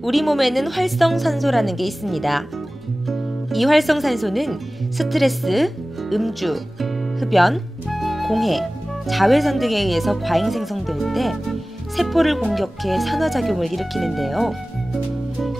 우리 몸에는 활성산소라는 게 있습니다. 이 활성산소는 스트레스, 음주, 흡연, 공해, 자외선 등에 의해서 과잉 생성될 때 세포를 공격해 산화작용을 일으키는데요.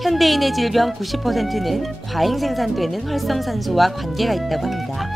현대인의 질병 90%는 과잉 생산되는 활성산소와 관계가 있다고 합니다.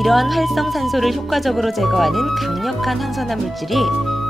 이러한 활성산소를 효과적으로 제거하는 강력한 항산화 물질이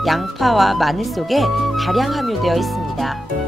양파와 마늘 속에 다량 함유되어 있습니다.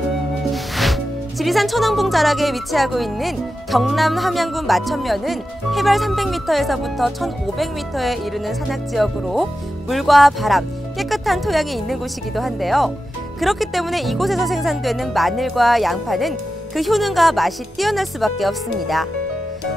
지리산 천왕봉 자락에 위치하고 있는 경남 함양군 마천면은 해발 300m에서부터 1500m에 이르는 산악 지역으로 물과 바람, 깨끗한 토양이 있는 곳이기도 한데요. 그렇기 때문에 이곳에서 생산되는 마늘과 양파는 그 효능과 맛이 뛰어날 수밖에 없습니다.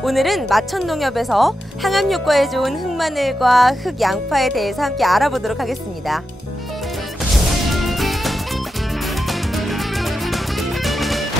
오늘은 마천농협에서 항암 효과에 좋은 흑마늘과 흑양파에 대해서 함께 알아보도록 하겠습니다.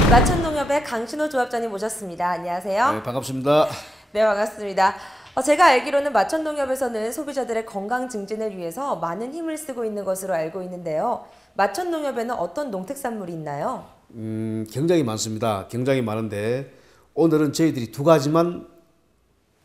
마천농협의 강신호 조합장님 모셨습니다. 안녕하세요. 네, 반갑습니다. 네, 반갑습니다. 어, 제가 알기로는 마천농협에서는 소비자들의 건강 증진을 위해서 많은 힘을 쓰고 있는 것으로 알고 있는데요. 마천농협에는 어떤 농특산물이 있나요? 음, 굉장히 많습니다. 굉장히 많은데 오늘은 저희들이 두 가지만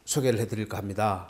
소개를 해드릴까 합니다.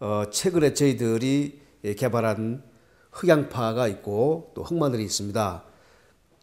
어, 최근에 저희들이 개발한 흑양파가 있고 또 흑마늘이 있습니다.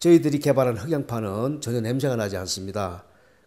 저희들이 개발한 흑양파는 전혀 냄새가 나지 않습니다.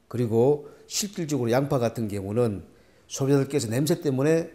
그리고 실질적으로 양파 같은 경우는 소비자들께서 냄새 때문에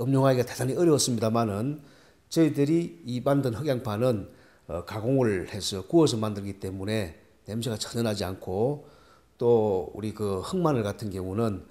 음용하기가 대단히 어려웠습니다만은 저희들이 이 만든 흑양파는 어, 가공을 해서 구워서 만들기 때문에 냄새가 전혀 나지 않고 또 우리 그 흑마늘 같은 경우는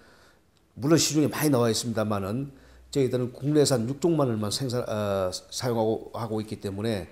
물론 시중에 많이 나와 있습니다만은 저희들은 국내산 육종 마늘만 생산 어, 사용하고 하고 있기 때문에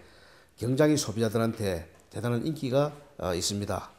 굉장히 소비자들한테 대단한 인기가 어, 있습니다.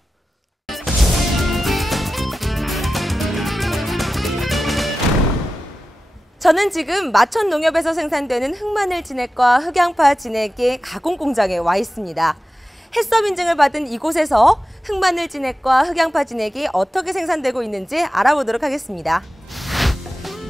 저는 지금 마천 농협에서 생산되는 흑마늘 진액과 흑양파 진액의 가공 공장에 와 있습니다. 해썹 인증을 받은 이곳에서 흑마늘 진액과 흑양파 진액이 어떻게 생산되고 있는지 알아보도록 하겠습니다.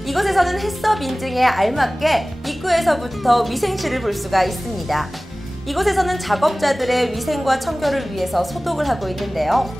이곳에서는 해썹 인증에 알맞게 입구에서부터 위생실을 볼 수가 있습니다. 이곳에서는 작업자들의 위생과 청결을 위해서 소독을 하고 있는데요.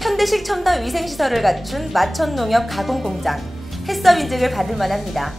현대식 첨단 위생시설을 갖춘 마천농협 가공공장 해썹 인증을 받을 만합니다.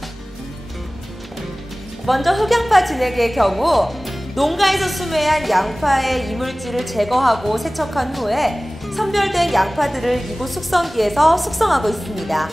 먼저 흑양파 진액의 경우 농가에서 수매한 양파의 이물질을 제거하고 세척한 후에 선별된 양파들을 이곳 숙성기에서 숙성하고 있습니다.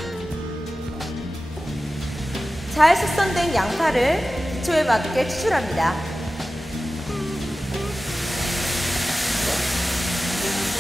잘 숙성된 양파를 기초에 맞게 추출합니다.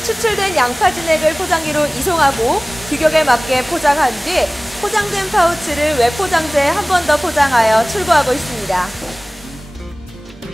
추출된 양파 진액을 포장기로 이송하고 규격에 맞게 포장한 뒤 포장된 파우치를 외포장재에 한 번 더 포장하여 출고하고 있습니다.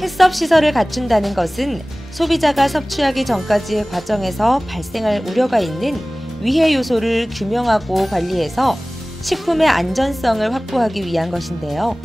햇섭 시설을 갖춘다는 것은 소비자가 섭취하기 전까지의 과정에서 발생할 우려가 있는 위해 요소를 규명하고 관리해서 식품의 안전성을 확보하기 위한 것인데요.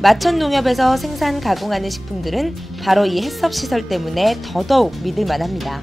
마천 농협에서 생산 가공하는 식품들은 바로 이 햇섭 시설 때문에 더더욱 믿을 만합니다.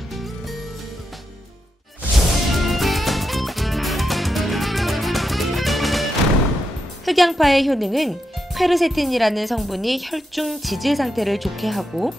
흑양파의 효능은 페르세틴이라는 성분이 혈중 지질 상태를 좋게 하고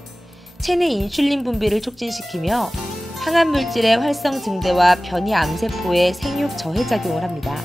체내 인슐린 분비를 촉진시키며 항암 물질의 활성 증대와 변이 암세포의 생육 저해 작용을 합니다.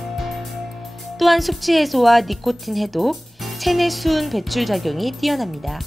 또한 숙취 해소와 니코틴 해독, 체내 수은 배출 작용이 뛰어납니다.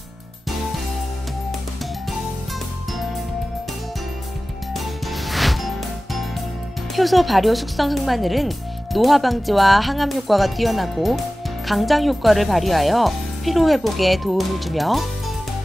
효소 발효 숙성 흑마늘은 노화 방지와 항암 효과가 뛰어나고 강장 효과를 발휘하여 피로 회복에 도움을 주며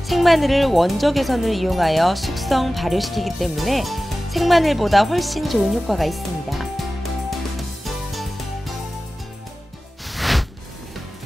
생마늘을 원조 개선을 이용하여 숙성 발효시키기 때문에 생마늘보다 훨씬 좋은 효과가 있습니다.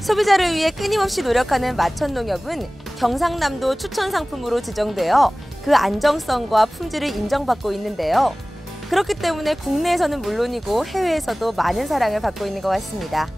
소비자를 위해 끊임없이 노력하는 마천농협은 경상남도 추천 상품으로 지정되어 그 안정성과 품질을 인정받고 있는데요. 그렇기 때문에 국내에서는 물론이고 해외에서도 많은 사랑을 받고 있는 것 같습니다.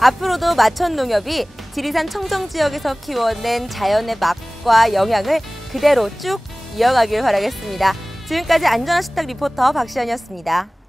앞으로도 마천 농협이 지리산 청정 지역에서 키워낸 자연의 맛과 영양을 그대로 쭉 이어가길 바라겠습니다. 지금까지 안전한 식탁 리포터 박시연이었습니다.